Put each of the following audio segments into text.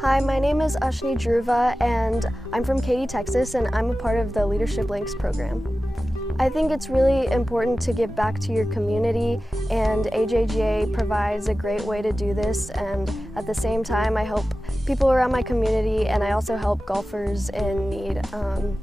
Hi, my name is Ashni Dhruva and I'm from Katy, Texas and I'm a part of the Leadership Links program. I think it's really important to give back to your community and AJGA provides a great way to do this and at the same time I help people around my community and I also help golfers in need um,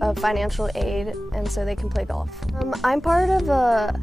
of financial aid and so they can play golf. Um, I'm part of a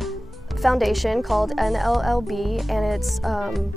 foundation called NLLB and it's, um,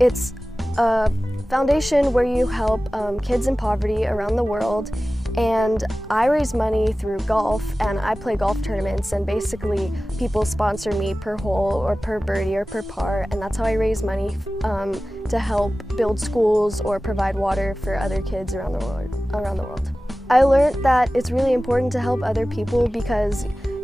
it's a foundation where you help um, kids in poverty around the world and I raise money through golf and I play golf tournaments and basically people sponsor me per hole or per birdie or per par and that's how I raise money um, to help build schools or provide water for other kids around the world. Around the world. I learned that it's really important to help other people because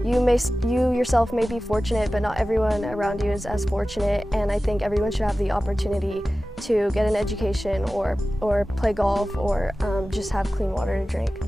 you may you yourself may be fortunate but not everyone around you is as fortunate and I think everyone should have the opportunity to get an education or, or play golf or um, just have clean water to drink.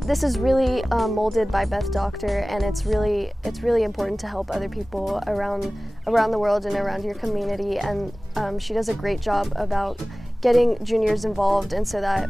This is really um, molded by Beth Doctor and it's really, it's really important to help other people around, around the world and around your community and um, she does a great job about getting juniors involved and so that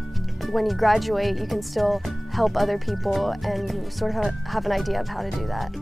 when you graduate you can still help other people and you sort of have an idea of how to do that.